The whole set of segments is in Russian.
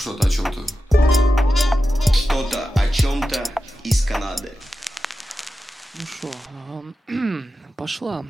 Что-то о чем-то. Что-то о чем-то из Канады. Ну что, пошла.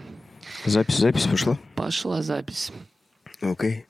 Запись, запись пошла? Пошла запись. Окей.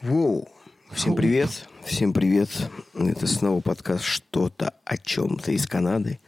Воу. Всем привет. Всем привет. Это снова подкаст «Что-то о чем-то из Канады».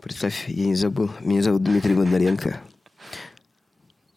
Представь, я не забыл. Меня зовут Дмитрий Бондаренко.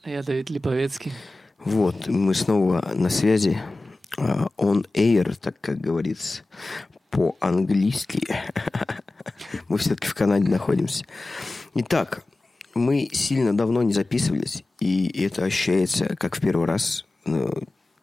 А я Давид Липовецкий. Вот, мы снова на связи. On air, так как говорится по-английски. мы все-таки в Канаде находимся. Итак, мы сильно давно не записывались, и это ощущается как в первый раз. Но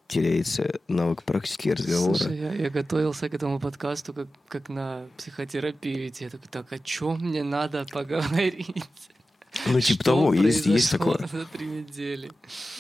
теряется навык практики разговора. Слушай, я, я готовился к этому подкасту как, как на психотерапию. идти. Я такой, так, о чем мне надо поговорить? Ну, типа того, есть, есть такое. за три недели?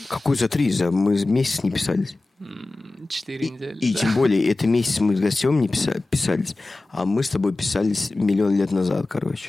Какой за три? За мы месяц не писались. Четыре недели. и да. тем более, это месяц мы с гостем не писа- писались, а мы с тобой писались миллион лет назад, короче.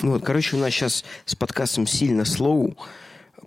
Ну вот, короче, у нас сейчас с подкастом сильно слоу.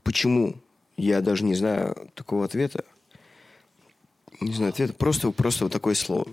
Почему? Я даже не знаю такого ответа. Не знаю ответа. Просто, просто вот такое слово.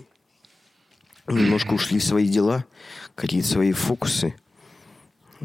Немножко ушли в свои дела, какие-то свои фокусы.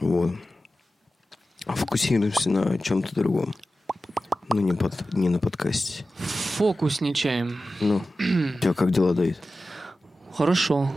Вот. А Фокусируемся на чем-то другом. Ну, не, под, не на подкасте. Фокусничаем. Ну, у тебя как дела, Давид? Хорошо.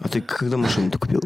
А ты когда машину-то купил?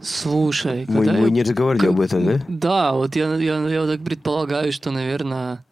Слушай, Мы, когда мы я- не разговаривали как- об этом, да? Да, вот я, я, я вот так предполагаю, что, наверное,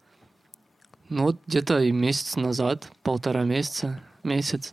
ну вот где-то и месяц назад, полтора месяца, месяц.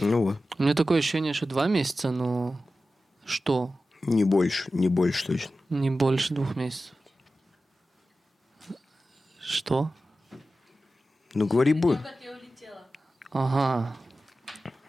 Ну вот. У меня такое ощущение, что два месяца, но что? Не больше, не больше точно. Не больше двух месяцев. Что? Ну, говори бы. Ага.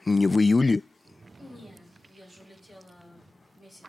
Не в июле. Нет, я же улетела месяц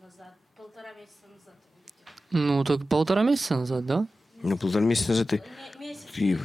назад, полтора месяца назад улетела. Ну, так полтора месяца назад, да? Ну, полтора месяца назад ты... Месяц Ты-.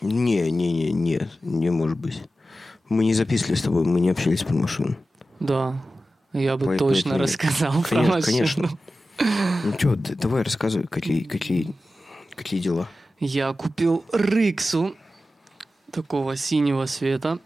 Не, не, не, не, не может быть. Мы не записывали с тобой, мы не общались про машину. Да. Я бы Поэтому- точно поэтому- рассказал про Конечно, машину. конечно. Ну что, давай рассказывай, какие, какие, какие дела. Я купил Риксу такого синего цвета.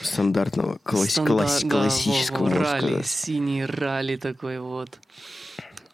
Стандартного, класс- Стандар- класс- да, классического, ралли, сказать. синий ралли такой вот.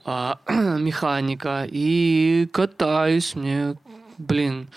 А, механика. И катаюсь мне, блин,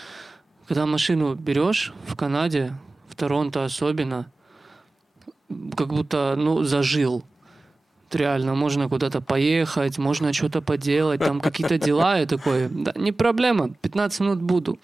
когда машину берешь в Канаде, в Торонто особенно, как будто, ну, зажил. Реально, можно куда-то поехать, можно что-то поделать, там какие-то дела, и такой, да, не проблема, 15 минут буду.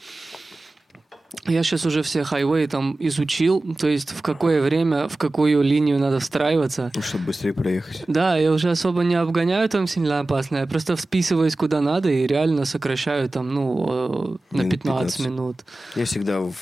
Я сейчас уже все хайвей там изучил, то есть в какое время, в какую линию надо встраиваться. Ну, чтобы быстрее проехать. Да, я уже особо не обгоняю там сильно опасно, я просто вписываюсь куда надо и реально сокращаю там, ну, э, на Минут 15 15. минут. Я всегда в...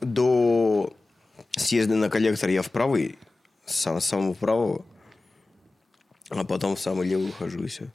до съезда на коллектор я в правый, с сам- самого правого, а потом в самый левый ухожу и все.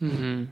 Мгм.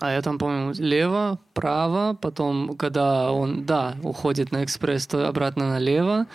А я там, по-моему, лево, право, потом, когда он, да, уходит на экспресс, то обратно налево,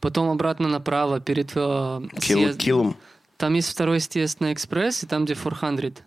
потом обратно направо перед э, съезд- килом. Там есть второй съезд на экспресс, и там, где 400.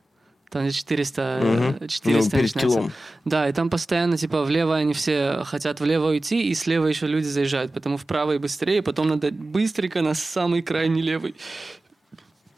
Там, где 400, э, Мгм. 400 Ну, перед килом. Да, и там постоянно, типа, влево они все хотят влево уйти, и слева еще люди заезжают, потому вправо и быстрее, потом надо быстренько на самый крайний левый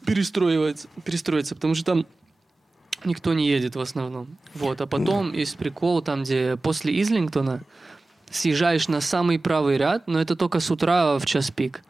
перестроиваться, перестроиться, потому что там никто не едет в основном. Вот, а потом есть прикол, там, где после Излингтона съезжаешь на самый правый ряд, но это только с утра в час пик.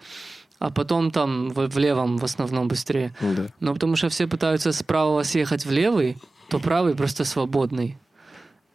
А потом там в, в левом в основном быстрее. Да. Но потому что все пытаются с правого съехать в левый, то правый просто свободный.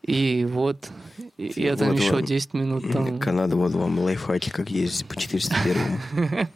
И вот, и, и я там Вот еще вам. 10 минут там. Канада, вот вам лайфхаки, как ездить по 401.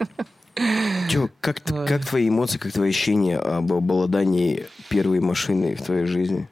Че, как, как твои эмоции, как твои ощущения об обладании первой машиной в твоей жизни?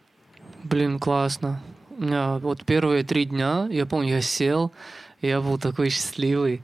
Блин, классно. У меня вот первые три дня, я помню, я сел, я был такой счастливый.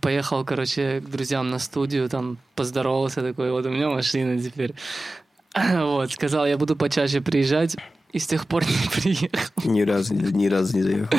Поехал, короче, к друзьям на студию, там поздоровался такой, вот у меня машина теперь. Вот, сказал, я буду почаще приезжать, и с тех пор не приехал. Ни разу, ни разу не заехал. да?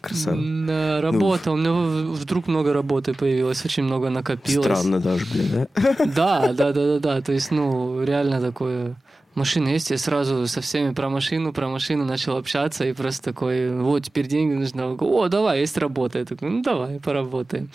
Красава. На работа, у меня вдруг много работы появилось, очень много накопилось. Странно даже, блин, да? Да, да, да, да, да. То есть, ну, реально такое машина есть, я сразу со всеми про машину, про машину начал общаться, и просто такой, вот, теперь деньги нужны. О, давай, есть работа. Я такой, ну, давай, поработаем.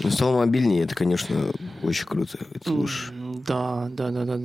Ну, стал мобильнее, это, конечно, очень круто. Это уж... Да, да, да, да,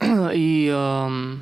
да. И ам,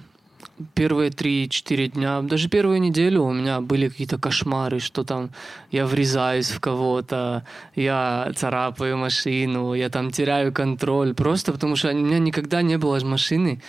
первые три-четыре дня, даже первую неделю у меня были какие-то кошмары, что там я врезаюсь в кого-то, я царапаю машину, я там теряю контроль, просто потому что у меня никогда не было машины.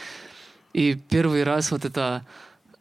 И первый раз вот это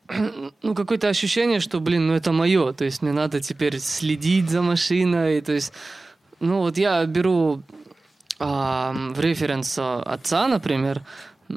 ну, какое-то ощущение, что, блин, ну это мое, то есть мне надо теперь следить за машиной, то есть, ну вот я беру а, в референс отца, например,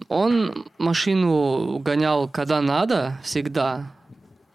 он машину гонял когда надо, всегда.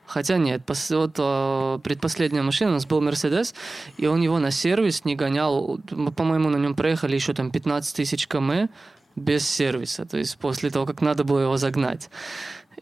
Хотя нет, пос- вот а, предпоследняя машина у нас был Мерседес, и он его на сервис не гонял. По-моему, на нем проехали еще там 15 тысяч км без сервиса, то есть после того, как надо было его загнать.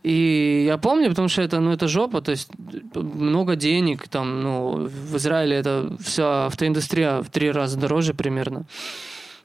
И я помню, потому что это, ну, это жопа, то есть много денег, там, ну, в Израиле это вся автоиндустрия в три раза дороже примерно.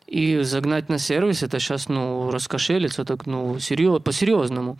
И загнать на сервис, это сейчас, ну, раскошелиться так, ну, серьез, по-серьезному.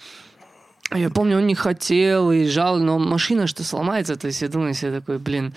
Я помню, он не хотел и жал, но машина что сломается, то есть я думаю себе такой, блин,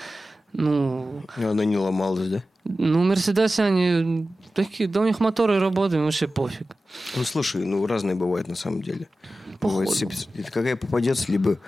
ну, Ну, Она не ломалась, да? ну, Мерседесы, они такие, да у них моторы работают, вообще пофиг. Ну, слушай, ну, разные бывают на самом деле. Походу. Бывает, какая попадется, либо...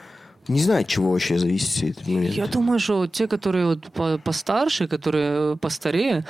Не знаю, от чего вообще зависит этот момент. Я думаю, что те, которые вот по- постарше, которые постарее,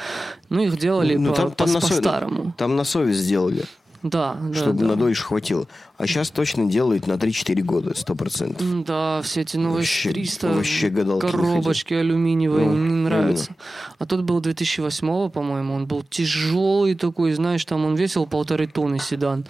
ну, их делали Ну, по- там- там по- по-старому. Там на совесть сделали, Да, да, чтобы да. на дольше хватило. А сейчас точно делают на 3-4 года, 100%. М, Да, все эти новые Вообще- 300 вообще коробочки алюминиевые, Ну, мне не нравятся. А тот был 2008 по-моему, он был тяжелый такой, знаешь, там он весил полторы тонны седан.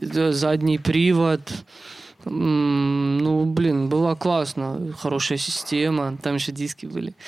Это Задний привод. Ну, блин, было классно. Хорошая система. Там еще диски были.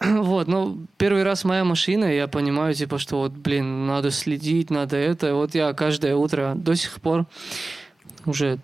Вот, ну, первый раз моя машина, я понимаю, типа, что вот, блин, надо следить, надо это. И вот я каждое утро до сих пор уже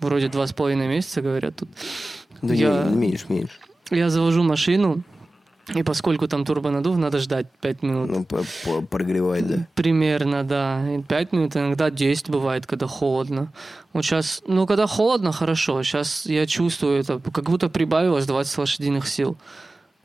вроде два с половиной месяца, говорят тут. Да я, не, меньше, меньше. я завожу машину, и поскольку там турбонадув, надо ждать 5 минут. Ну, по- по- прогревает, да. Примерно, да. И 5 минут, иногда 10 бывает, когда холодно. Вот сейчас, ну, когда холодно, хорошо. Сейчас я чувствую это, как будто прибавилось 20 лошадиных сил.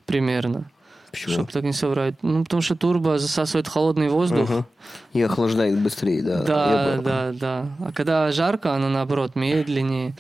Примерно. Почему? Чтобы так не соврать. Ну, потому что турбо засасывает холодный воздух. Ага. И охлаждает быстрее, да. Да, Я да, да. А когда жарко, она наоборот медленнее.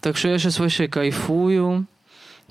Так что я сейчас вообще кайфую.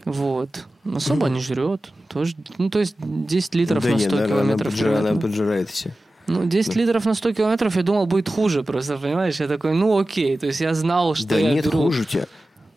Вот. Особо не жрет. Тоже, ну, то есть 10 литров да на нет, 100 она- она километров. Она примерно. поджирает все. Ну, 10 литров на 100 километров, я думал, будет хуже просто, понимаешь? Я такой, ну окей. То есть я знал, что Да я нет, беру. хуже у тебя.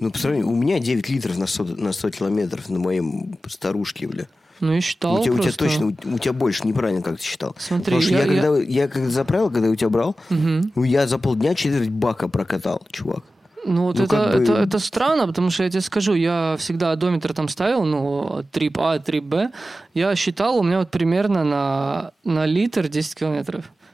Ну, по сравнению, у меня 9 литров на 100, на 100 километров на моем старушке, бля. Ну, я считал у, тебя, у тебя просто. точно, у, у тебя больше, неправильно как ты считал. Смотри, Потому что я- я, я- когда, я когда заправил, когда у тебя брал, ну, я за полдня четверть бака прокатал, чувак. Ну, вот Ну, это, бы- это, это странно, потому что я тебе скажу, я всегда одометр там ставил, ну, трип А, трип Б. Я считал, у меня вот примерно на, на литр 10 километров.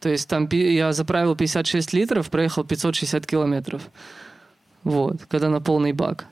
То есть там я заправил 56 литров, проехал 560 километров. Вот, когда на полный бак.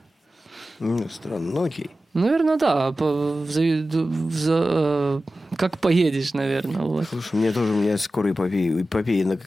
Ну, странно, ну окей. Наверное, да. по- в за- э, как поедешь, наверное. Вот. Слушай, мне тоже, у меня скоро эпопея, эпопея на-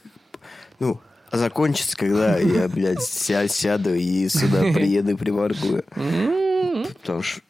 ну, закончится, когда я, блядь, ся- сяду и сюда приеду и примаркую. М, Потому что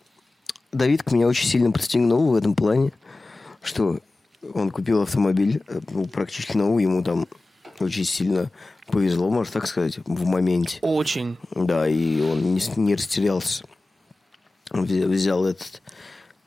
Давид меня очень сильно подстегнул в этом плане, что он купил автомобиль, ну, практически новый, ему там очень сильно повезло, можно так сказать, в моменте. Очень. Да, и он не, не растерялся. Он взял, взял этот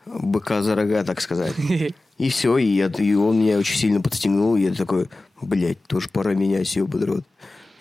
быка за рога, так сказать. И все, и, я- и он меня очень сильно подстегнул, и я такой, блядь, тоже пора менять, ебаный рот.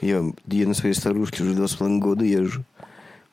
Я, я на своей старушке уже два с половиной года езжу.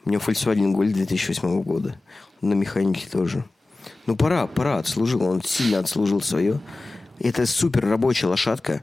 У меня Volkswagen Golf 2008 года. На механике тоже. Ну, пора, пора, отслужил. Он сильно отслужил свое. Это супер рабочая лошадка.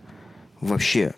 Вообще.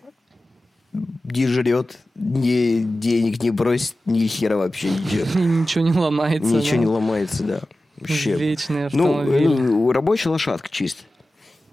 Не жрет, ни денег не бросит, ни хера вообще ничего. Ничего не ломается. Ничего да. не ломается, да. Вообще. Вечный Ну, ну, рабочая лошадка чисто.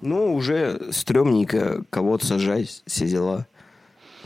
Ну, уже стрёмненько кого-то сажать, все дела.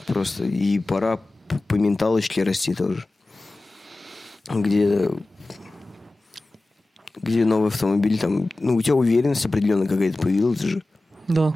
Просто и пора по менталочке расти тоже. Где где новый автомобиль там, ну, у тебя уверенность определенная какая-то появилась же. Да.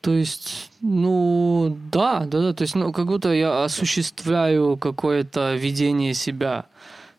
То есть, ну, да, да, да. То есть, ну, как будто я осуществляю какое-то видение себя.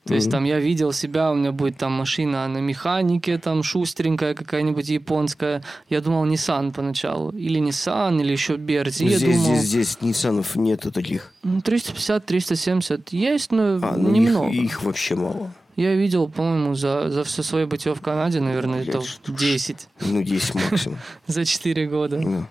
То есть там я видел себя, у меня будет там машина на механике, там шустренькая какая-нибудь японская. Я думал Nissan поначалу. Или Nissan, или еще Берти. Я Ну, здесь, думал, здесь, здесь Ниссанов нету таких. ну, 350-370 есть, но А, ну немного. их, их вообще мало. Я видел, по-моему, за, за все свое бытие в Канаде, наверное, это Блядь, что ж. 10 Ну, 10 максимум. за 4 года.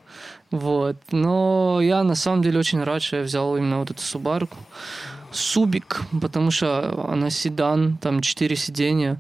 Вот. Но я на самом деле очень рад, что я взял именно вот эту Субарку. Субик, потому что она седан, там 4 сиденья.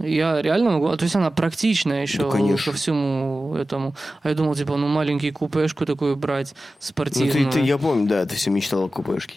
Я реально могу... То есть она практичная еще Ну, конечно. ко всему этому. А я думал, типа, ну, маленький купешку такую брать, Ну, спортивную. ты, ты- я помню, да, ты все мечтал о купешке.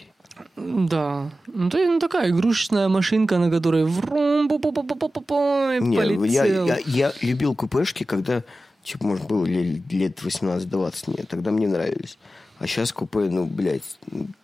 Да. Ну, есть, ну, такая игрушечная машинка, на которой врум пу пу пу пу пу пу пу и Не, я, полетел. я, я любил купешки, когда, типа, может, было ле- лет 18-20, нет, тогда мне нравились. А сейчас купе, ну, блядь,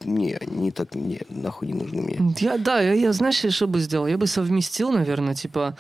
не, не так, не, нахуй не нужно мне. Я, да, я, я, знаешь, что бы сделал? Я бы совместил, наверное, типа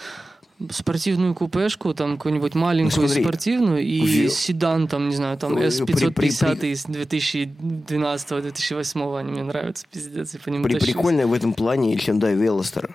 спортивную купешку, там какую-нибудь маленькую Ну, смотри, спортивную и ви- седан, там, не знаю, там При- S550 при- из 2012-2008, они мне нравятся, пиздец, я по ним При, тащусь. прикольная в этом плане Hyundai Veloster.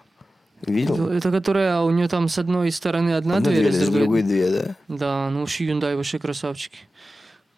Видел? Это которая у нее там с одной стороны одна, Одна дверь, дверь, с с другой две, да. Да, ну вообще Hyundai вообще красавчики.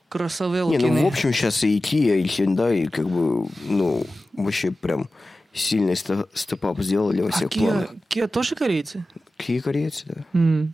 Красавелки. Не, ну, в общем, сейчас и Kia, и Hyundai, как бы, ну, вообще прям сильный сте- степап сделали во а всех Kia, планах. Kia тоже корейцы? Kia корейцы, да. М.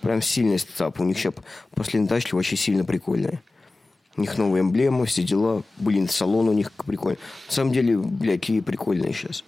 Прям сильный стартап. У них сейчас последние тачки вообще сильно прикольные. У них новая эмблема, все дела. Блин, салон у них прикольный. На самом деле, бля, Kia прикольные сейчас.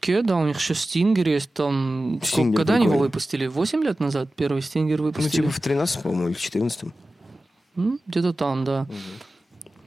Kia, да, у них еще Stinger есть там. Сколько- Stinger когда они его выпустили? 8 лет назад первый Stinger Ну, выпустили? типа в 13 по-моему, или в 14 М, Где-то там, да.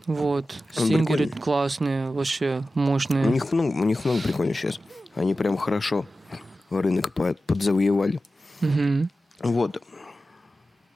Вот. Он Стингеры прикольный. классные, вообще мощные. У них много, у них много прикольных сейчас. Они прям хорошо рынок под- подзавоевали. Мгм. Вот.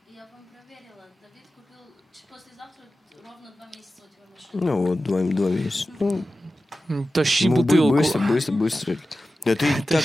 Я вам проверила. Давид купил ч- послезавтра ровно два месяца у тебя машина. Ну вот, два, два месяца. Ну, Тащи ну, бы- бутылку. Быстро, быстро, быстро. Да ты, так,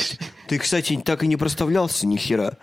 ты, кстати, так и не проставлялся ни хера.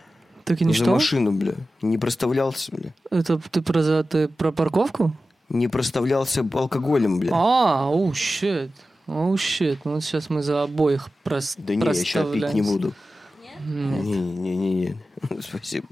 Так и не За что? машину, бля. Не проставлялся, бля. Это ты про, за- ты про парковку? Не проставлялся алкоголем, бля. А, оу, щит. Оу, щит. Ну, сейчас мы за обоих прос- да не, я сейчас пить не буду. Нет? Не-не-не, спасибо.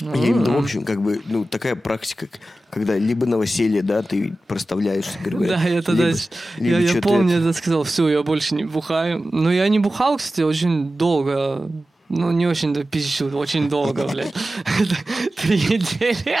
Я имею в виду, в общем, как бы, ну, такая практика, когда либо новоселье, да, ты проставляешься, грубо говоря, Да, я тогда... либо- либо я, я чё-то помню, это. я сказал, все, я больше не бухаю. Но я не бухал, кстати, очень долго. Ну, не очень до пищу, очень долго, блядь. Три недели.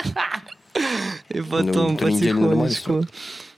И потом Ну, нормальный потихонечку.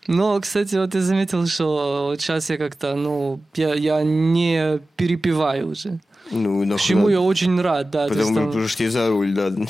Но, кстати, вот я заметил, что вот сейчас я как-то, ну, я, я не перепиваю уже. Ну, нахуй Чему я очень рад, да. Потому, там- потому что тебе за руль, да.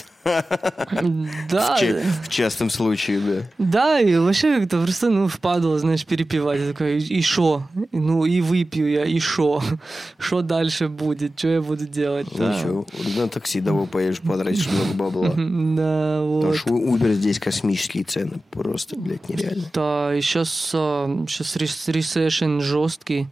Да, В, ча- в частном случае, да. Да, и вообще как-то просто, ну, впадало, знаешь, перепивать. Я такой, и шо? Ну, и выпью я, и шо? Что дальше будет? Что я буду делать? Ну, ничего, на такси давай поедешь, потратишь много бабла. Да, Потому вот. что у Uber здесь космические цены. Просто, блядь, нереально. Да, и сейчас, сейчас ресешн жесткий.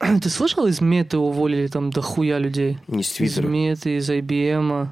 Ты слышал, из меты уволили там дохуя людей? Не с Из Твиттера. меты, из IBM.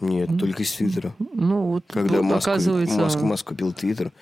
Нет, только из Твиттера. Ну, вот, Когда вот Маск, оказывается... Маск, Маск купил Твиттер.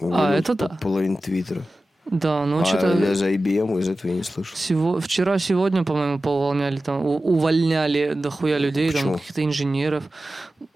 А, это да. Половину Твиттера. Да, ну а что-то... я за IBM из этого я не слышал. Всего, вчера, сегодня, по-моему, поувольняли там, у- увольняли дохуя людей, там Почему? каких-то инженеров.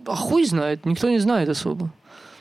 А хуй знает, никто не знает особо.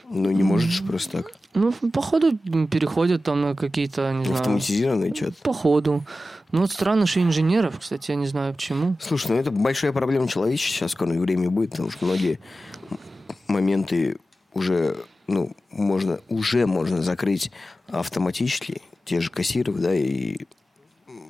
Ну, не может же просто так. Ну, походу, переходят там на какие-то, не знаю, Автоматизированный что-то. походу. Ну, вот странно, что инженеров, кстати, я не знаю почему. Слушай, ну это большая проблема человечества сейчас в скором времени будет, потому что многие моменты уже, ну, можно, уже можно закрыть автоматически, те же кассиров, да, и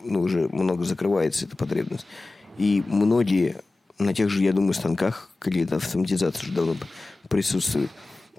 ну, уже много закрывается эта потребность. И многие на тех же, я думаю, станках какие-то автоматизация уже давно присутствует.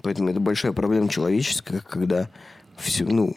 Поэтому это большая проблема человеческая, когда все, ну,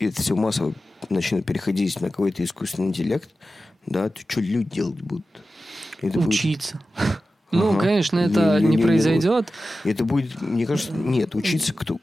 это все массово начнет переходить на какой-то искусственный интеллект, да, то что люди делать будут? Это будет- Учиться. Ну, Ага. конечно, Не- это не- не не- произойдет. Это будет, мне кажется, нет, учиться кто...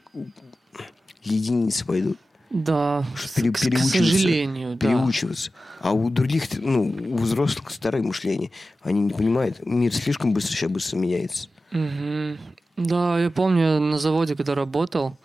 Единицы пойдут. Да, Пере- к, к сожалению, да. Переучиваться. А у других, ну, у взрослых старое мышление. Они не понимают. Мир слишком быстро сейчас быстро меняется. Мгм. Да, я помню, на заводе, когда работал,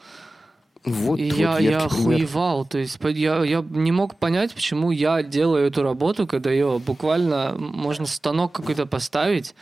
Вот, и вот я, я охуевал. То есть я, я не мог понять, почему я делаю эту работу, когда ее буквально можно станок какой-то поставить,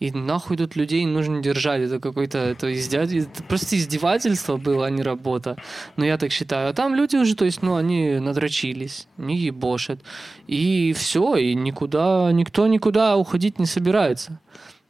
и нахуй тут людей нужно держать. Это какой-то это, издя- это просто издевательство было, а не работа. Но я так считаю. А там люди уже, то есть, ну, они надрочились, не ебошат. И все, и никуда, никто никуда уходить не собирается.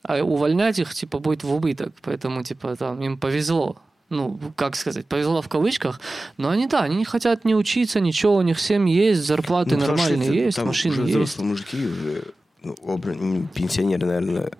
А увольнять их, типа, будет в убыток. Поэтому, типа, там, им повезло. Ну, как сказать, повезло в кавычках. Но они, да, они не хотят не учиться, ничего. У них семьи есть, зарплаты Ну, нормальные это- есть, там машины уже есть. взрослые мужики уже, ну, не пенсионеры, наверное,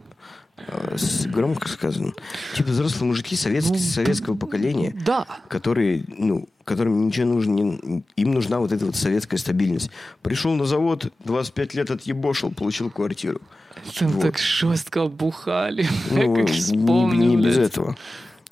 с- громко сказано. Типа взрослые мужики советск- Ну, советского поколения, Да, которые, ну, которым ничего нужно, не- им нужна вот эта вот советская стабильность. Пришел на завод, 25 лет отъебошил, получил квартиру. Там Вот. так жестко бухали. Ну, как не, вспомню, не без этого.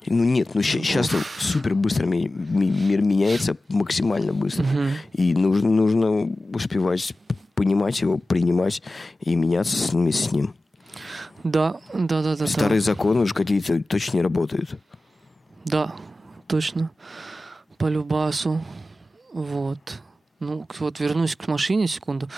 Ну нет, ну сейчас супер быстро ми- ми- мир меняется, максимально быстро. Мгм. И нужно, нужно успевать понимать его, принимать и меняться с, ним- с ним. Да, да, да, да. Старые законы уже какие-то точно не работают. Да, точно. По любасу. Вот. Ну, вот вернусь к машине секунду.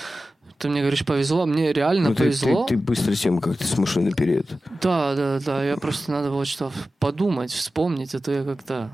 Ты мне говоришь, повезло. Мне реально Ну, ты, повезло. ты- ты быстро тем, как ты с машины перед. Да, да, да. Я просто надо вот что подумать, вспомнить, а то я как-то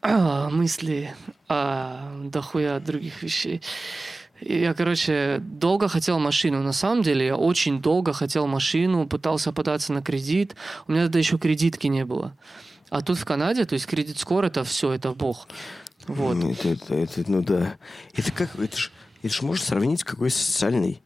а, мысли а, дохуя других вещей. Я, короче, долго хотел машину. На самом деле, я очень долго хотел машину, пытался податься на кредит. У меня тогда еще кредитки не было. А тут в Канаде, то есть кредит скоро это все, это бог. Вот. Это, это, это, ну да. Это как, это ж, это ж можно сравнить какой социальной.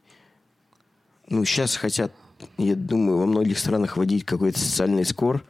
Ну, сейчас хотят, я думаю, во многих странах вводить какой-то социальный скор.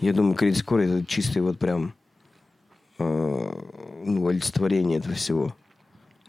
Я думаю, кредит скор это чистый вот прям э, ну, олицетворение этого всего.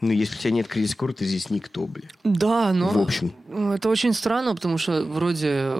Ну, если у тебя нет кредит скора, ты здесь никто, бля. Да, но... В общем. Ну, Это очень странно, потому что вроде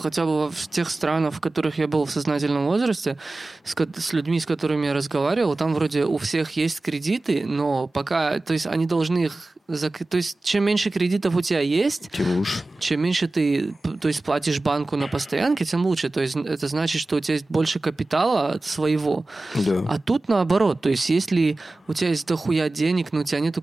хотя бы в тех странах, в которых я был в сознательном возрасте, с, с людьми, с которыми я разговаривал, там вроде у всех есть кредиты, но пока, то есть они должны их, зак- то есть чем меньше кредитов у тебя есть, Тем лучше. чем меньше ты, то есть платишь банку на постоянке, тем лучше. То есть это значит, что у тебя есть больше капитала своего. Да. А тут наоборот, то есть если у тебя есть дохуя денег, но у тебя нету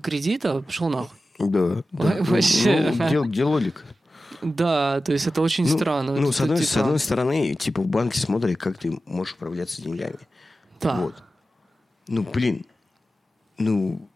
кредита, пошел нахуй. Да. да. Вообще. Ну, где, где логика? Да, то есть это очень Ну, странно. Ну, Это с одной, с типа- одной стороны, типа, в банке смотрят, как ты можешь управляться деньгами. Да. Вот. Ну, блин. Ну,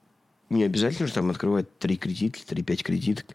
не обязательно же там открывать три кредита, три-пять кредиток,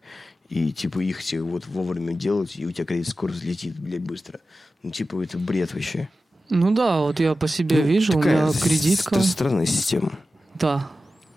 и, типа, их тебе вот вовремя делать, и у тебя кредит скоро взлетит, блядь, быстро. Ну, типа, это бред вообще. Ну да, вот я по себе Ну, вижу, у меня кредитка. стра- странная система. Да,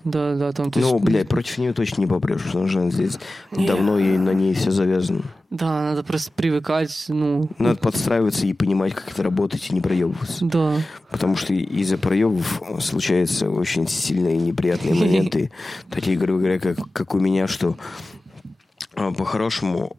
да, да, там Ну, есть- блядь, против нее точно не попрешь, потому что она здесь Не. давно и на ней все завязано. Да, надо просто привыкать, ну, Надо подстраиваться и понимать, как это работает, и не проебываться. да. Потому что из-за проебов случаются очень сильные неприятные моменты. Такие, грубо говоря, как, как у меня, что а, по-хорошему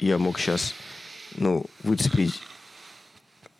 я мог сейчас ну, выцепить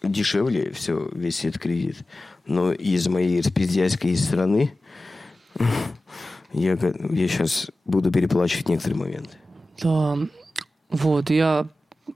дешевле все, весь этот кредит. Но из моей распиздяйской стороны я, я сейчас буду переплачивать некоторые моменты. Да, вот, я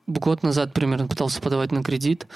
год назад примерно пытался подавать на кредит.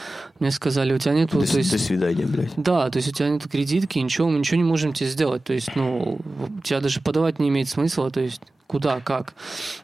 Мне сказали, у тебя нету, До, то есть... до свидания, блядь. Да, то есть у тебя нету кредитки, ничего, мы ничего не можем тебе сделать. То есть, ну, у тебя даже подавать не имеет смысла, то есть куда, как.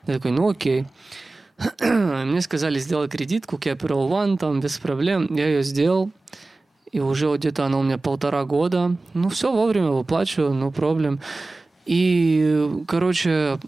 Я такой, ну окей. Мне сказали сделать кредитку Capital One, там без проблем. Я ее сделал. И уже где-то она у меня полтора года. Ну, все вовремя выплачиваю, no проблем. И, короче,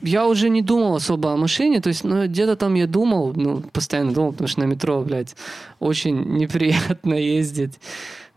я уже не думал особо о машине, то есть, ну, где-то там я думал, ну, постоянно думал, потому что на метро, блядь, очень неприятно ездить,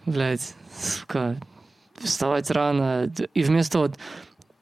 блядь, сука, вставать рано, и вместо вот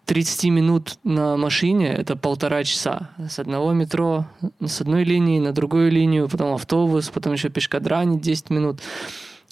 30 минут на машине это полтора часа. С одного метро, с одной линии на другую линию, потом автобус, потом еще пешкадранить 10 минут.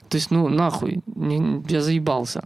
То есть, ну, нахуй, не- я заебался.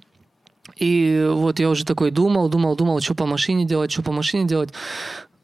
И вот я уже такой думал, думал, думал, что по машине делать, что по машине делать.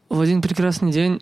В один прекрасный день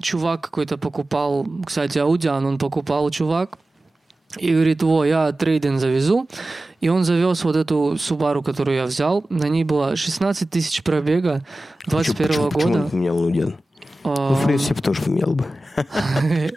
чувак какой-то покупал, кстати, Аудиан он покупал, чувак, и говорит, во, я трейдинг завезу. И он завез вот эту Субару, которую я взял. На ней было 16 тысяч пробега 21 почему, почему года. он поменял Луден? Ну, Фрейд себе бы тоже поменял бы.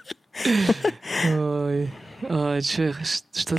А, че, что.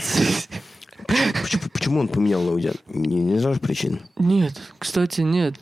Почему, почему он поменял Аудиан? Не, не знаешь причин? Нет, кстати, нет.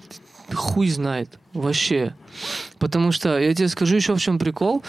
Хуй знает. Вообще. Потому что, я тебе скажу еще в чем прикол.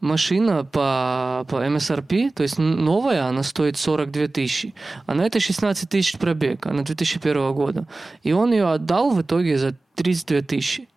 Машина по, по MSRP, то есть новая, она стоит 42 тысячи. А на это 16 тысяч пробег, она 2001 года. И он ее отдал в итоге за 32 тысячи.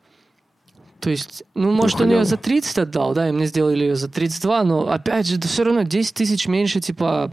То есть, ну, может, он ее за 30 отдал, да, и мне сделали ее за 32, но, опять же, это все равно 10 тысяч меньше, типа,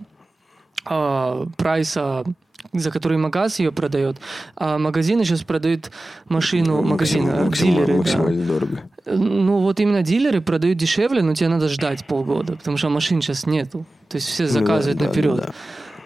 а, прайса, за который магаз ее продает. А магазины сейчас продают машину, магазины, Максим- а, максимально, дилеры, да. максимально дорого. Ну, вот именно дилеры продают дешевле, но тебе надо ждать полгода, потому что машин сейчас нету. То есть все Ну да, заказывают да, наперед. да, да.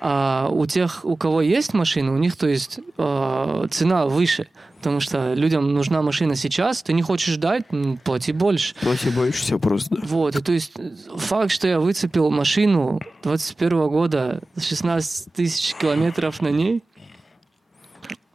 А у тех, у кого есть машина, у них, то есть, э, цена выше. Потому что людям нужна машина сейчас, ты не хочешь ждать, плати больше. Плати больше, все просто. Вот, и то есть факт, что я выцепил машину 21 года, 16 тысяч километров на ней,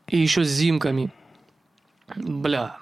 и еще с зимками. Бля.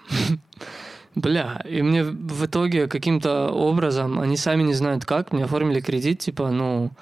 Бля. И мне в итоге каким-то образом, они сами не знают как, мне оформили кредит, типа, ну... с-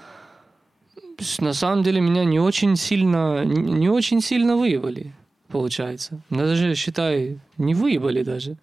На самом деле меня не очень сильно, не очень сильно выебали, получается. Даже, считай, не выебали даже.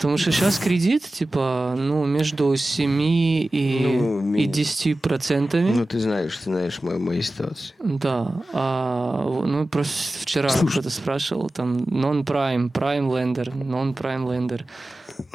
Потому что сейчас кредит, типа, ну, между 7 и, Ну, и 10 процентами. Ну, ты знаешь, ты знаешь мою, мою ситуацию. Да, а, ну просто вчера Слушай. кто-то спрашивал, там, non-prime, prime lender, non-prime lender.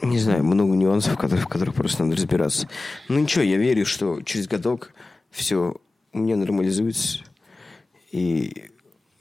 Не знаю, много нюансов, в которых, в которых просто надо разбираться. Ну ничего, я верю, что через годок все у меня нормализуется, и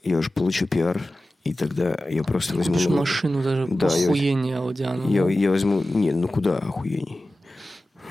я уже получу пиар, и тогда я просто возьму... Купишь новую. машину даже Да, я- охуение Audi. Я, я возьму... Не, ну куда охуенней?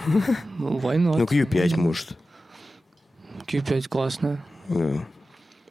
Ну, why not? Ну, Q5, может. Q5 классная. Да.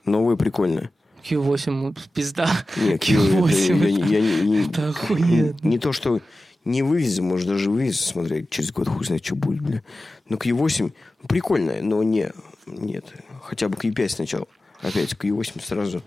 Новая прикольная. Q8 ну, пизда. Не, Q, это Q8. я, я не- не- Это охуенно. Не то, что не вывез, может, даже вывез, смотри, через год хуй знает, что будет, бля. Но Q8 прикольная, но не, нет. Хотя бы Q5 сначала. Опять Q8 сразу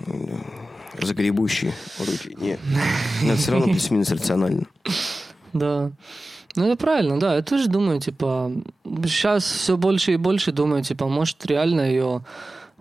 э, загребущие руки. Нет. Это все равно плюс-минус рационально. Да. Ну, это правильно, да. Я тоже думаю, типа, сейчас все больше и больше думаю, типа, может, реально ее,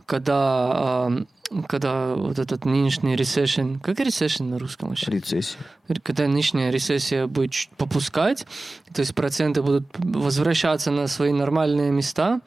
когда, а, когда вот этот нынешний ресессион, как ресессион на русском вообще? Рецессия. когда нынешняя рецессия будет чуть попускать, то есть проценты будут возвращаться на свои нормальные места,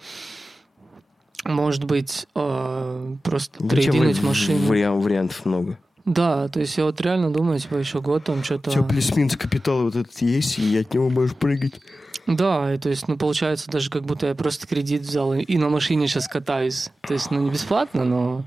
может быть, э, просто Вообще трейдинуть вари- машину. вариан- вариантов много. Да, то есть я вот реально думаю, типа, еще год там что-то... плюс-минус капитал вот этот есть, и от него можешь прыгать. Да, и то есть, ну, получается, даже как будто я просто кредит взял и, и на машине сейчас катаюсь. То есть, ну, не бесплатно, но...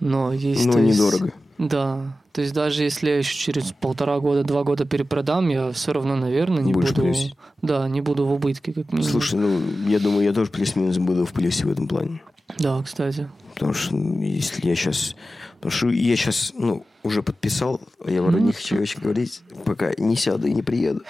Но есть... Но то есть- недорого. Да. То есть даже если я еще через полтора года, два года перепродам, я все равно, наверное, не Будешь буду... плюсе. Да, не буду в убытке, как минимум. Слушай, ну, я думаю, я тоже плюс-минус буду в плюсе в этом плане. Да, кстати. Потому что ну, если я сейчас... Потому что я сейчас, ну, уже подписал, я вроде не хочу очень говорить, пока не сяду и не приеду.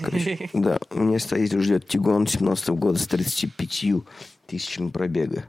Короче, да, у меня стоит, ждет Тигуан 17 года с 35 тысячами пробега.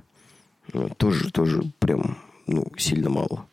Ну, тоже, тоже прям, ну, сильно мало.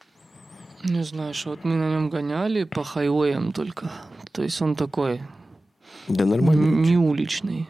Не знаю, что вот мы на нем гоняли по хайвеям только. То есть он такой Да нормально. не уличный.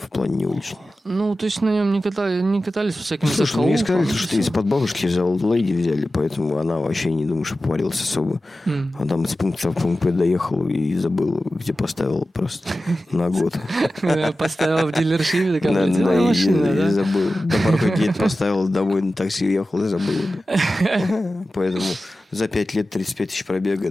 В плане не уличный. Ну, то есть на нем не, катали, не катались всякими Слушай, ну мне сказали, что из-под бабушки взял лейди взяли, поэтому она вообще не думаю, что поварилась особо. М. А там из пункта в пункт П доехал и забыл, где поставил просто на год. Я Поставил в дилершипе, такая, Да, «Блин, да, машина, да? забыл. До парка гейт поставил, домой на такси уехал и забыл. Поэтому за 5 лет 35 тысяч пробега,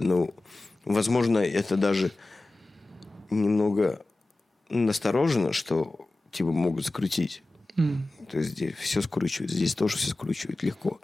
ну, возможно, это даже немного насторожено, что типа могут скрутить. М. То есть здесь все скручивает, здесь тоже все скручивает легко.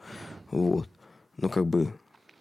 Вот. Но как бы,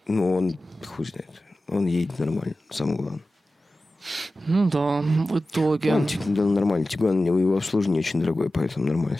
ну, он, хуй знает, он едет нормально, самое главное. Ну да, в итоге. Он, типа, да, нормально. Тигуан, его обслуживание очень дорогое, поэтому нормально.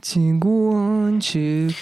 Тигуанчик.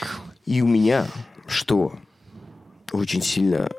И у меня, что очень сильно...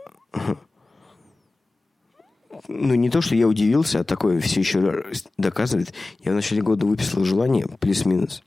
Ну, не то, что я удивился, а такое все еще доказывает. Я в начале года выписал желание, плюс-минус.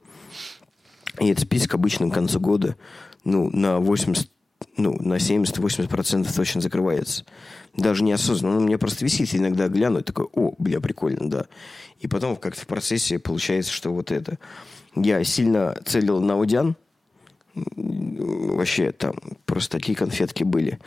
И этот список обычно к концу года, ну, на 80, ну, на 70-80% точно закрывается. Даже неосознанно. Ну, мне просто висит иногда гляну и такой, о, бля, прикольно, да. И потом как-то в процессе получается, что вот это. Я сильно целил на Аудиан. Вообще там просто такие конфетки были.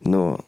Но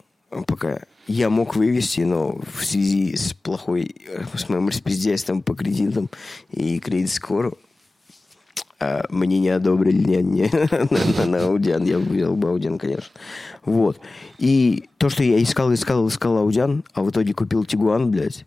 пока я мог вывести, но в связи с плохой, с моим распиздяйством по кредитам и кредит-скору, а мне не одобрили не, не, на, на, на Аудиан. Я взял бы Аудиан, конечно. Вот. И то, что я искал, искал, искал Аудиан, а в итоге купил Тигуан, блядь.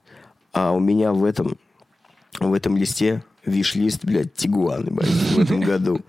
А у меня в этом, в этом листе виш-лист, блядь, Тигуан, блядь, в этом году.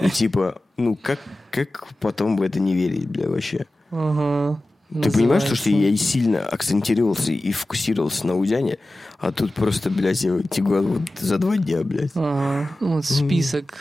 И типа, ну как, как потом в это не верить, блядь, вообще? Ага. Ты понимаешь, то, что Называется. я сильно акцентировался и фокусировался на Аудиане, а тут просто, блядь, я Тигуан вот за два дня, блядь. Ага. Вот список.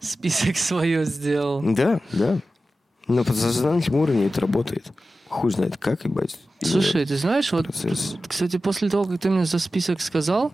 Список свое сделал. Да, да. На подсознательном уровне это работает. Хуй знает как, ебать. Слушай, ты знаешь, вот, Процесс. кстати, после того, как ты мне за список сказал,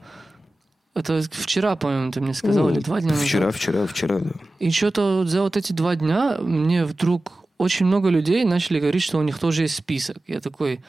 это вчера, по-моему, ты мне сказал, Ну, или два дня назад. Вчера, вчера, вчера, да. И что-то за вот эти два дня мне вдруг очень много людей начали говорить, что у них тоже есть список. Я такой,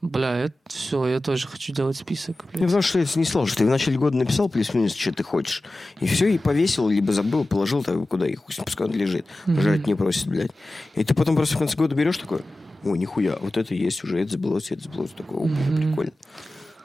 бля, это все, я тоже хочу делать список. Ну, блядь». потому что это несложно. Ты в начале года написал плюс-минус, что ты хочешь. И все, и повесил, либо забыл, положил так, куда и хуй с ним, пускай он лежит. Жрать не просит, блядь. И ты потом просто в конце года берешь такой, ой, нихуя, вот это есть уже, это сбылось, это сбылось. Такой, о, бля, прикольно.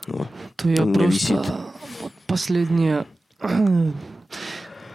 Вот. То я просто висит. вот последние,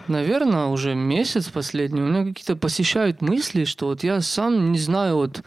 наверное, уже месяц последний, у меня какие-то посещают мысли, что вот я сам не знаю вот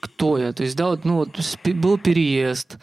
кто я. То есть, да, вот, ну вот был переезд,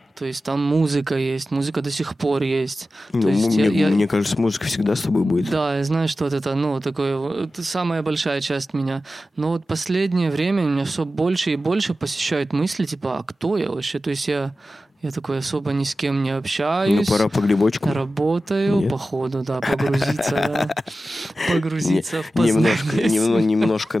то есть там музыка есть, музыка до сих пор есть. Ну, То есть мне, я- я- мне кажется, музыка всегда с тобой будет. Да, я знаю, что вот это, ну, такое, это самая большая часть меня. Но вот последнее время меня все больше и больше посещают мысли, типа, а кто я вообще? То есть я, я такой особо ни с кем не Ну, общаюсь. пора по грибочку. Работаю, Нет? походу, да, погрузиться, да. Погрузиться в Немножко, немножко,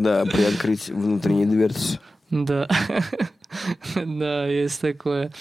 да, приоткрыть внутренние дверцы. Да. Да, есть такое.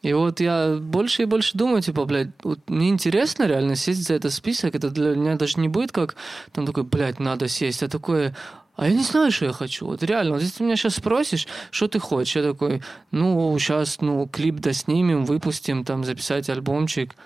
И вот я больше и больше думаю, типа, блядь, вот мне интересно реально сесть за этот список. Это для меня даже не будет как там такой, блядь, надо сесть. А такое, а я не знаю, что я хочу. Вот реально, вот если ты меня сейчас спросишь, что ты хочешь, я такой, ну, сейчас, ну, клип доснимем, выпустим, там, записать альбомчик,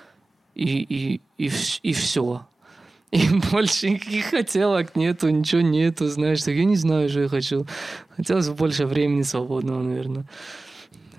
и, и, и, и все. И больше никаких хотелок нету, ничего нету, знаешь, так я не знаю, что я хочу. Хотелось бы больше времени свободного, наверное.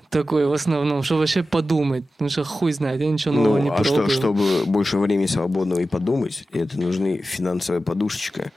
Такое в основном, чтобы вообще подумать. Потому что хуй знает, я ничего нового не Ну, а что, пробую. чтобы больше времени свободного и подумать, это нужны финансовая подушечка,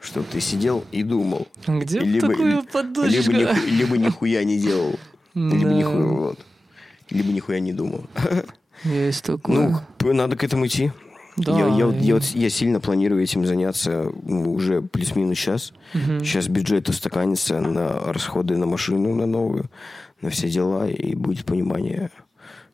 чтобы ты сидел и думал. Где либо- такую Либо, подушку? ниху- либо нихуя не делал. Либо нихуя, вот. Либо нихуя не думал. Есть такое. Ну, надо к этому идти. Да, я, я, я, я сильно планирую этим заняться уже плюс-минус сейчас. Мгм. Сейчас бюджет устаканится на расходы на машину, на новую, на все дела, и будет понимание.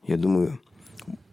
Я думаю,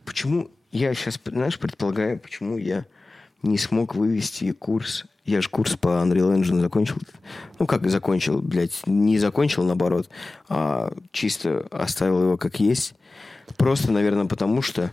почему я сейчас, знаешь, предполагаю, почему я не смог вывести курс. Я же курс по Unreal Engine закончил. Ну, как закончил, блядь, не закончил, наоборот, а чисто оставил его как есть. Просто, наверное, потому что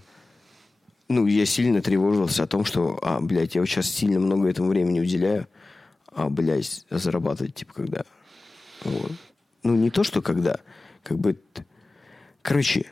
ну, я сильно тревожился о том, что, а, блядь, я вот сейчас сильно много этому времени уделяю, а, блядь, зарабатывать, типа, когда? Вот. Ну, не то, что когда, как бы... Короче,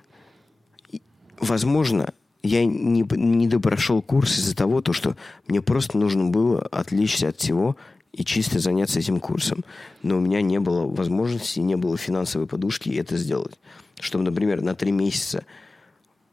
возможно, я не, не допрошел курс из-за того, то, что мне просто нужно было отвлечься от всего и чисто заняться этим курсом. Но у меня не было возможности, не было финансовой подушки это сделать. Чтобы, например, на три месяца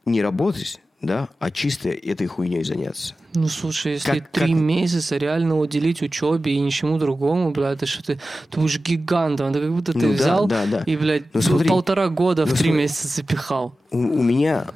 не работать, да, а чисто этой хуйней заняться. Ну, слушай, если Как- три как- месяца реально уделить учебе и ничему другому, блядь, это что ты, ты будешь гигантом. Это как будто ты Ну да, взял да, да. и, блядь, Ну, смотри. полтора года Ну, в три смотри. месяца запихал. У, у меня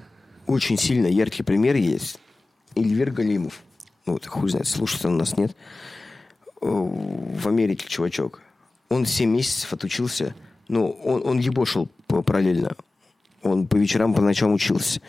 очень сильно яркий пример есть. Эльвир Галимов. Ну, вот, хуй знает, слушает он нас, нет. О, В Америке чувачок. Он 7 месяцев отучился. Ну, он, он ебошил параллельно. Он по вечерам, по ночам учился.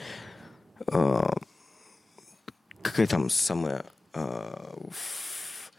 А, какая там самая... а, в-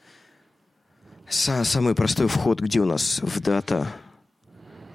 са- самый простой вход, где у нас? В дата...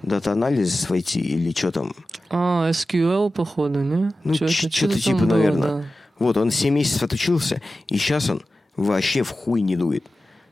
Дата-анализ войти или что там? А, SQL, походу, не? Ну, Чё-то- ч- что-то типа, было, наверное. да. Вот, он 7 месяцев отучился, и сейчас он вообще в хуй не дует.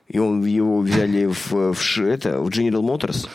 И он его взяли в, в, это, в General Motors,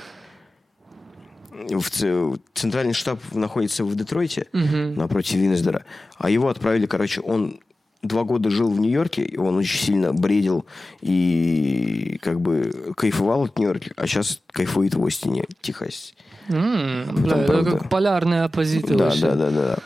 в центральный штаб находится в Детройте, Мгм. напротив Винсдора. А его отправили, короче, он два года жил в Нью-Йорке, и он очень сильно бредил и как бы кайфовал от Нью-Йорка, а сейчас кайфует в Остине, Техасе. Бля, это правда. как полярные оппозиты Да, да, да, да.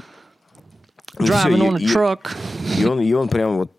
И всё, Driving и- on a и- truck. И он, и он прям вот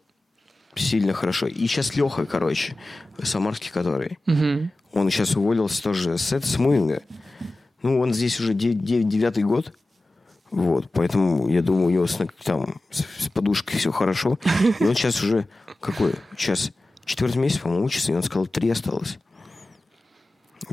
сильно хорошо. И сейчас Леха, короче, самарский который, Мгм. он сейчас уволился тоже с, с Муинга. Ну, он здесь уже де- де- девятый год. Вот, поэтому я думаю, у него с, там, с, с подушкой все хорошо. И он сейчас уже какой? Сейчас четвертый месяц, по-моему, учится, и он сказал, три осталось.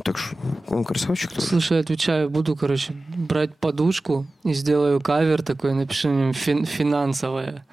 Так что он красавчик тоже. Слушай, отвечаю, буду, короче, брать подушку и сделаю кавер такой, напишу на нем фин- финансовая.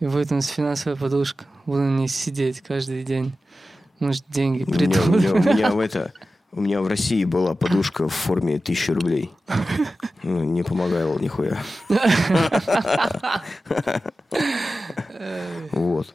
И будет у нас финансовая подушка. Буду на ней сидеть каждый день. Может, деньги У меня, у, придут. меня, у меня в это, у меня в России была подушка в форме тысячи рублей. Ну, не помогало нихуя. Вот.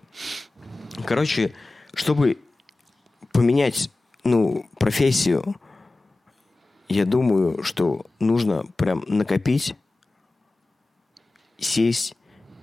Короче, чтобы поменять, ну, профессию, я думаю, что нужно прям накопить, сесть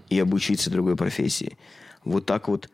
и обучиться другой профессии. Вот так вот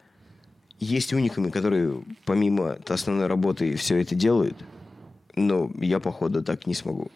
есть униками, которые помимо основной работы все это делают, но я, походу, так не смогу.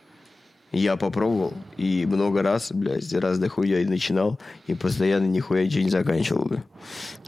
Я попробовал, и много раз, блядь, раз до хуя и начинал, и постоянно нихуя ничего не заканчивал. бля.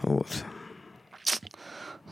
Вот.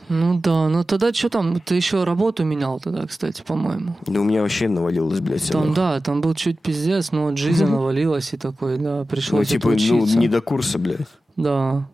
Ну да, ну тогда что там? Ты еще работу менял тогда, кстати, по-моему. Да у меня вообще навалилось, блядь. Там, да, там был чуть пиздец, но вот жизнь навалилась и такой, да, ну, пришлось типа, ну, не до курса, блядь. Да.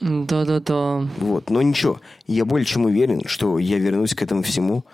Да-да-да. Вот, но ничего, я более чем уверен, что я вернусь к этому всему,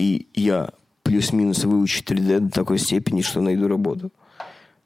и я плюс-минус выучу 3D до такой степени, что найду работу.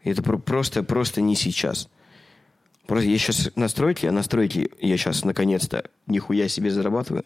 Это про- просто, просто не сейчас. Просто я сейчас на строителе, а на я сейчас наконец-то нихуя себе зарабатываю.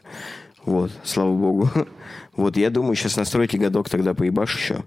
Вот, слава богу. Вот, я думаю, сейчас на строителе годок тогда поебашь еще.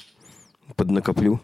Поднакоплю.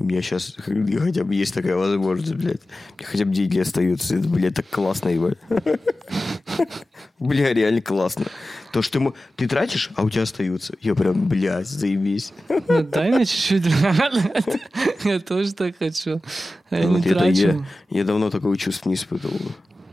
У меня сейчас хотя бы есть такая возможность, блядь. Хотя бы деньги остаются. Это, блядь, так классно, ебать. Бля, реально классно. То, что ты, ты тратишь, а у тебя остаются. Я прям, блядь, заебись. Ну, дай мне чуть-чуть. Я тоже так хочу. Я Вот не трачу. я давно такого чувства не испытывал.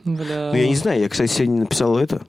Бля. Ну, я не знаю, я, кстати, сегодня написал это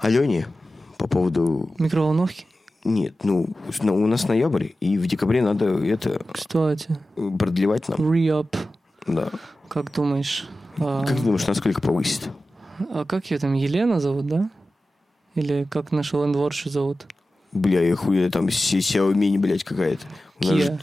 Алене по поводу... Микроволновки? Нет, ну, у нас ноябрь, и в декабре надо это Кстати. продлевать нам. Re-up. Да. Как думаешь? А, Как ты думаешь, насколько повысит? а как ее там, Елена зовут, да? Или как нашу лендворшу зовут? Бля, я хуя там Xiaomi, блядь, какая-то. Kia. же-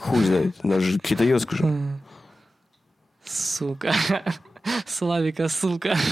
Хуй знает. У нас же китаёзка же. Сука. Славика, сука.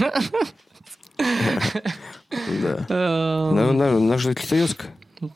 Да. Эм, На- на- У нас же китаёзка.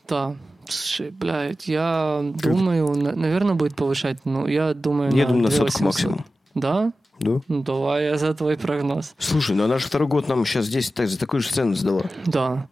Да. Слушай, блядь, я думаю, на- наверное, будет повышать. Ну, я думаю, Я думаю, на сотку 2800. максимум. Да? Да? Ну, давай я за твой прогноз. Слушай, ну она же второй год нам сейчас здесь так- за такую же цену сдала. Да.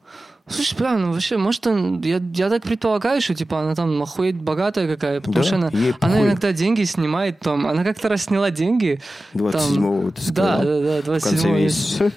Слушай, бля, ну вообще, может, он, я, я так предполагаю, что, типа, она там охуеть богатая какая, потому Да, что она, ей она похуй. иногда деньги снимает там. Она как-то раз сняла деньги. 27-го ты Да, сказал. да, да, В конце 27 месяца.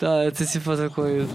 Да, это типа такой...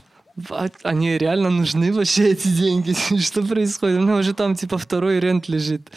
а- Они реально нужны вообще эти деньги? Что происходит? У меня уже там типа второй рент лежит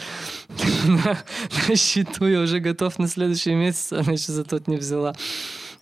на, на счету. Я уже готов на следующий месяц, она еще за тот не взяла.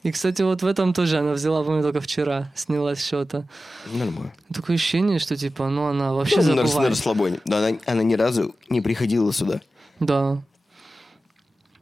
И, кстати, вот в этом тоже она взяла, по-моему, только вчера, сняла счета. Нормально. Такое ощущение, что типа, ну она вообще Ну, рас- на забывает. расслабоне. Да, она, она ни разу не приходила сюда. Да.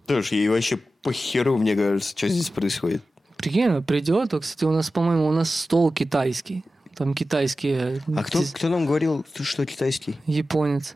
Тоже ей вообще по херу, мне кажется, что здесь происходит. Прикинь, придет, а, кстати, у нас, по-моему, у нас стол китайский. Там китайские... А кто, кто нам говорил, что китайский? Японец.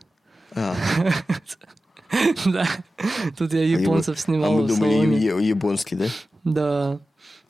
А, Да. Тут я а японцев снимал А мы думали, японский, да? Да.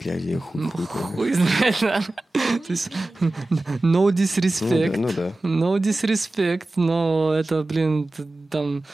Блядь, я хуй, Ну, хуй знает. То есть, no disrespect. Ну да, ну да. No disrespect, но это, блин, там...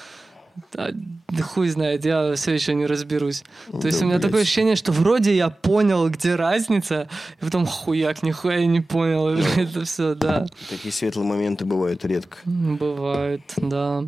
да, да хуй знает, я все еще не разберусь. То есть Да, у меня блядь. такое ощущение, что вроде я понял, где разница, и потом хуяк, нихуя я не понял. Это все, да. Такие светлые моменты бывают редко. Бывает, да.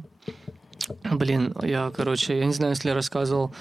Блин, я, короче, я не знаю, если я рассказывал.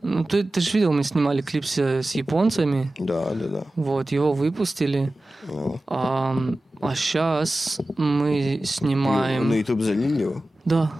Ну, ты, ты же видел, мы снимали клип с, с японцами. Да, да, да. Вот, его выпустили. О, А, А сейчас мы снимаем... На YouTube залили его? Да.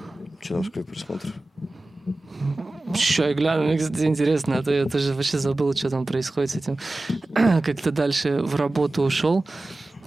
Сколько просмотров? Еще я гляну, мне, кстати, интересно, а то я тоже вообще забыл, что там происходит с этим. Как-то дальше в работу ушел.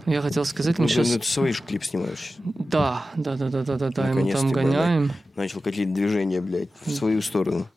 Я хотел сказать, мы Ну, сейчас... ты свой же клип снимаешь. Да, да, да, да, да, да, да, мы там гоняем. Начал какие-то движения, блядь, в свою сторону.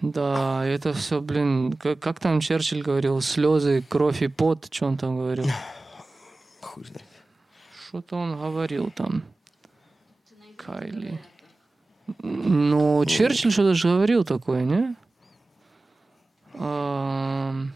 Да, это все, блин, как, как там Черчилль говорил, слезы, кровь и пот, что он там говорил? Хуй знает. Что-то он говорил там. Кайли. Ну, Черчилль что-то же говорил такое, не? Ам,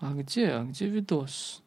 А где? А где видос?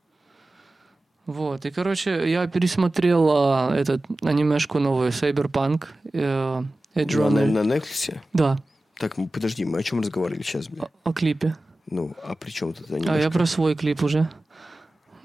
Вот, и, короче, я пересмотрел а, этот анимешку новую, Cyberpunk, э, Edge Ну, а на, на Netflix? Да, Так, подожди, мы о чем разговаривали сейчас, о, о клипе. Ну, а при чем тут А я анимешка? про свой клип уже.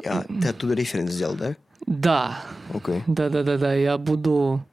А, ты оттуда референс сделал, да? Да, Окей. Да-да-да-да, я буду...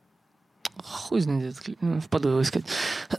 Хуй знает, этот клип, ну, впаду его искать.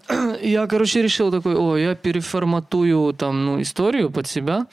Я, короче, решил такой, о, я переформатую там, ну, историю под себя.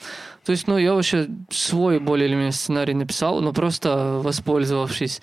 То есть, ну, я вообще свой более или менее сценарий написал, но просто воспользовавшись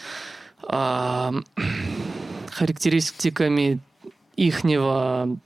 а, характеристиками ихнего,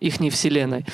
ихней вселенной.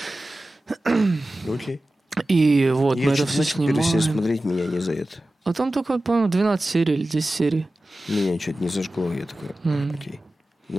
Окей. И вот, мы Я это все смотреть меня не за это. А там только, по-моему, 12 серий или 10 серий. Меня что-то не зажгло, я такой, М. окей.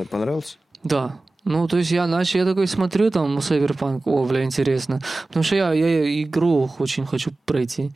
Понравился? Да. Ну, то есть я начал, я такой смотрю там Cyberpunk, о, бля, интересно. Потому что я, я игру очень хочу пройти.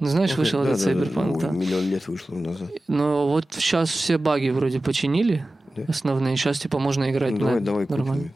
Ну, знаешь, Окей, вышел этот да-да-да. Cyberpunk, Ой, да. Миллион лет вышло назад. Но вот сейчас все баги вроде починили, Да? основные. Сейчас, типа, можно играть Ну, на, давай, давай нормально. купим.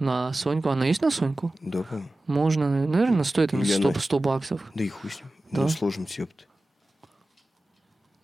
На Соньку. Она есть на Соньку? Да, по-моему. Можно. Наверное, стоит там Или 100, она- 100 баксов. Да и хуй с ним. Да? Ну, сложим ёпт.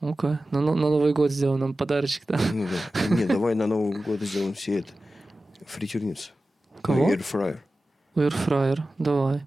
Окей. На, на Новый год сделаем нам подарочек, да. Ну да. Не, давай на Новый год сделаем все это. Фритюрницу. Кого? Airfryer. Airfryer. Давай.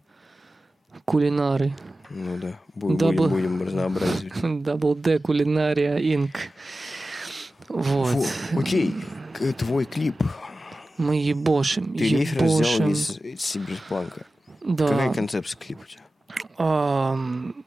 Кулинары. Ну да. Бу- Да, Будем, бу- будем разнообразить. Double D Кулинария Инк. Вот. Во, Окей. Твой клип. Мы ебошим. Ты референс взял ебошим. из из Сиберпанка. Да. Какая концепция клипа у тебя? Ам,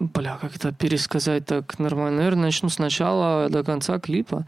Бля, как это пересказать так нормально? Наверное, начну сначала до конца клипа.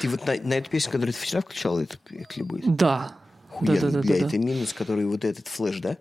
Ты вот на, на эту песню, которую ты вчера включал, этот клип будет? Да. Хуяно, Да-да-да-да-да. бля, это минус, который вот этот флеш, да?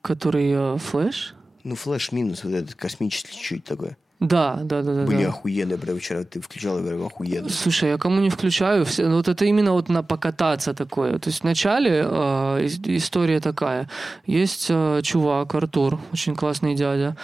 Который э, флеш? Ну, флеш минус, вот этот космический чуть такой. Да, да, да, да. Были да. охуенные, бля, вчера ты включал, я говорю, охуенно. Слушай, я кому не включаю, все, ну, вот это именно вот на покататься такое. То есть вначале э, ис- история такая. Есть э, чувак, Артур, очень классный дядя.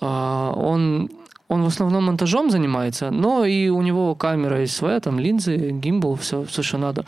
А, он, он в основном монтажом занимается, но и у него камера есть своя, там линзы, гимбл, все, все, что надо.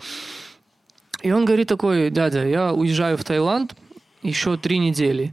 И он говорит такой, дядя, я уезжаю в Таиланд еще три недели.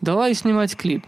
Давай снимать клип.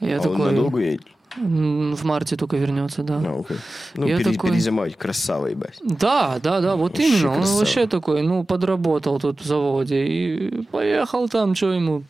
Я а такой, он надолго едет? «М, в марте только вернется, да. А, окей. Ну, Я пере- такой- перезимовать, красава, ебать. Да, да, да, вот Вообще именно. Он красава. вообще такой, ну, подработал тут в заводе и поехал там, что ему,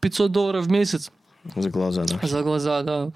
500 долларов в месяц За глаза, нахуй. за глаза, да,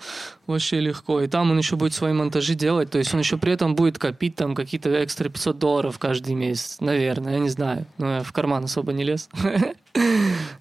вообще легко. И там он еще будет свои монтажи делать, то есть он еще при этом будет копить там какие-то экстра 500 долларов каждый месяц, наверное, я не знаю. Но я в карман особо не лез.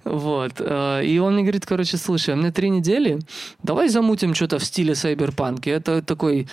Вот. э, И он мне говорит, короче, слушай, у меня три недели, давай замутим что-то в стиле сайберпанки. Это такой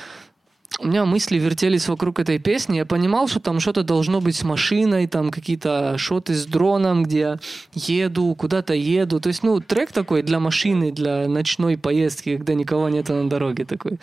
у меня мысли вертелись вокруг этой песни. Я понимал, что там что-то должно быть с машиной, там какие-то шоты с дроном, где я еду, куда-то еду. То есть, ну, трек такой для машины, для ночной поездки, когда никого нет на дороге такой.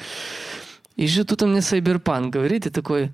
И же тут у меня Сайберпанк говорит, и такой,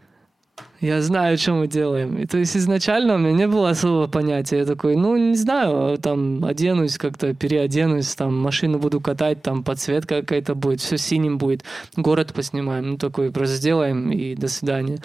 я знаю, что мы делаем. И то есть изначально у меня не было особого понятия. Я такой, ну, не знаю, там, оденусь как-то, переоденусь, там, машину буду катать, там, подсветка какая-то будет, все синим будет, город поснимаем, ну, такой, просто сделаем, и до свидания.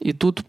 И тут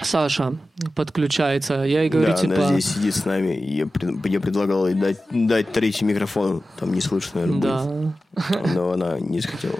Саша подключается. Я ей говорю, да, типа... она здесь сидит с нами. Я, пред- я предлагал ей дать, дать третий микрофон. Там не слышно, наверное, Да. будет. Но она не захотела.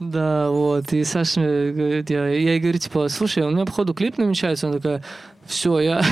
Да, вот. И Саша мне говорит, я, я ей говорю, типа, слушай, у меня, походу, клип намечается. Она такая, все, я,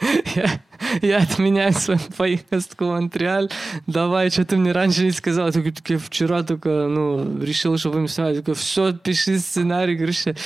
я, я отменяю свою поездку в Монреаль. Давай, что ты мне раньше не сказал? Я такой, «Так я вчера только, ну, решил, что будем снимать. Я такой, все, пиши сценарий, короче.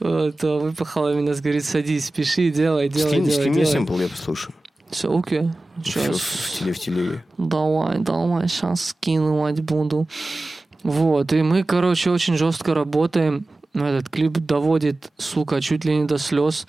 Вот, а выпахала меня, говорит, садись, пиши, делай, делай, Скинь, делай, скинь мне делай. сэмпл, я послушаю. Все, окей. Сейчас. в теле, в теле. Давай, давай, сейчас скидывать буду. Вот, и мы, короче, очень жестко работаем. Этот клип доводит, сука, чуть ли не до слез.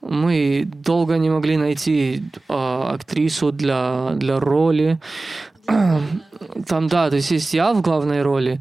Мы долго не могли найти а, актрису для, для роли. Там, да, то есть есть я в главной роли,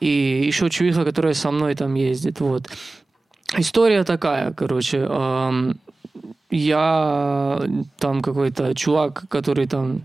и еще чувиха, которая со мной там ездит, вот. История такая, короче, ам, я там какой-то чувак, который там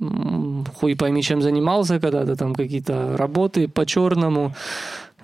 хуй пойми чем занимался когда-то, там какие-то работы по черному,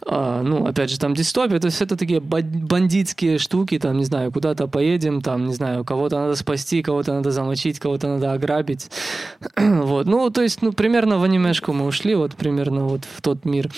а, ну, опять же, там дистопия, то есть это такие ба- бандитские штуки, там, не знаю, куда-то поедем, там, не знаю, кого-то надо спасти, кого-то надо замочить, кого-то надо ограбить. вот, ну, то есть, ну, примерно в анимешку мы ушли, вот, примерно вот в тот мир.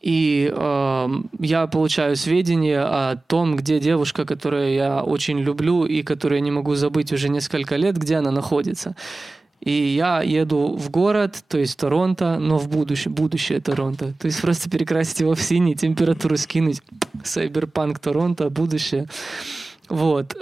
И э, я получаю сведения о том, где девушка, которую я очень люблю и которую я не могу забыть уже несколько лет, где она находится. И я еду в город, то есть Торонто, но в будущее, будущее Торонто. То есть просто перекрасить его в синий, температуру скинуть. Сайберпанк Торонто, будущее. Вот.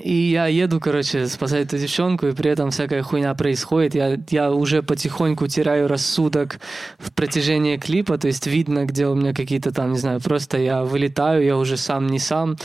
И я еду, короче, спасать эту девчонку, и при этом всякая хуйня происходит. Я, я уже потихоньку теряю рассудок в протяжении клипа, то есть видно, где у меня какие-то там, не знаю, просто я вылетаю, я уже сам не сам.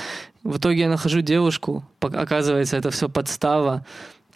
В итоге я нахожу девушку, оказывается, это все подстава.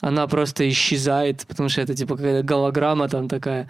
Она просто исчезает, потому что это типа какая-то голограмма там такая.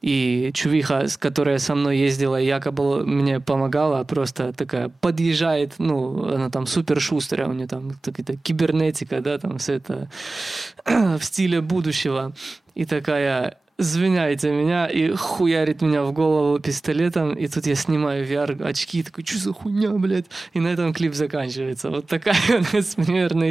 И чувиха, с которой со мной ездила, якобы мне помогала, просто такая подъезжает, ну, она там супер шустрая, у нее там какая-то кибернетика, да, там все это в стиле будущего. И такая, звиняйте меня, и хуярит меня в голову пистолетом, и тут я снимаю VR-очки, такой, что за хуйня, блядь? И на этом клип заканчивается. Вот такая у нас примерно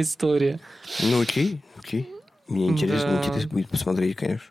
история. Ну, окей, окей. Мне интересно, Да. интересно будет посмотреть, конечно.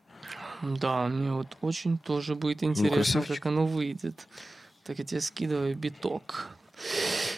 Да, мне вот очень тоже будет интересно, красавчик. как оно выйдет. Так я тебе скидываю биток.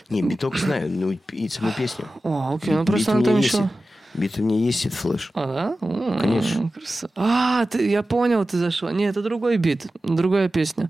Не, биток знаю, ну и саму песню. О, окей, ну Бит просто у она там есть. еще... Бит у меня есть, флеш. А, да? М, Конечно. краса- А, ты, я понял, ты зашел. Не, это другой бит, другая песня.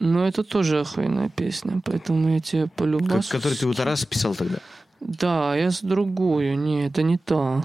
Но это тоже охуенная песня, поэтому я тебе Как, полюбас. который ты вот раз писал тогда. Да, я с другую. Не, это не та.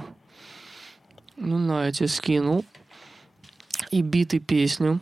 Ну на, я тебе скинул. И бит, и песню.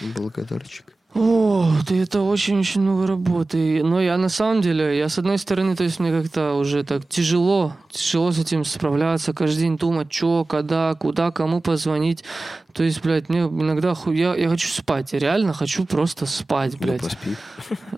Благодарочек. О, ты это очень-очень много работы. Но я на самом деле, я с одной стороны, то есть мне как-то уже так тяжело, тяжело с этим справляться, каждый день думать, что, когда, куда, кому позвонить. То есть, блядь, мне иногда ху... я, я хочу спать, я реально хочу просто спать, Ну, блядь. поспи.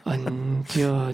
А, я...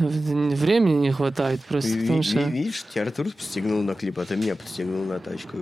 Времени не хватает просто, Ви- потому что... Видишь, тебя Артур подстегнул на клип, а ты меня подстегнул на тачку.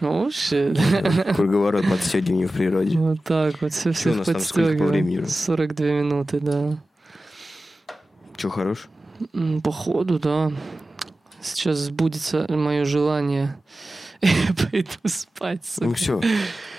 Ну, shit. Круговорот подстегивания в природе. Вот так вот, все, все у нас там, сколько по времени уже? 42 минуты, да. Че, хорош? Походу, да. Сейчас сбудется мое желание. Я пойду спать, Ну сука. все,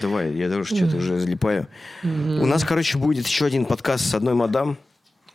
давай, я тоже что-то уже залипаю. У нас, короче, будет еще один подкаст с одной мадам.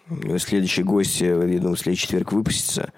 Э, Следующий гость, я думаю, в следующий четверг выпустится.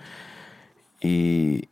И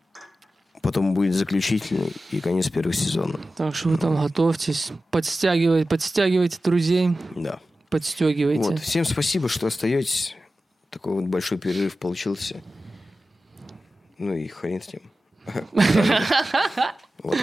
потом будет заключительный и конец первого сезона. Так что вы там готовьтесь. Подстягивайте, подстягивайте друзей, Да. подстегивайте. Вот. Всем спасибо, что остаетесь. Такой вот большой перерыв получился. Ну и хрен с ним.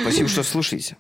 Спасибо, что слушаете.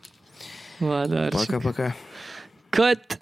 Ладно. Пока-пока. Cut.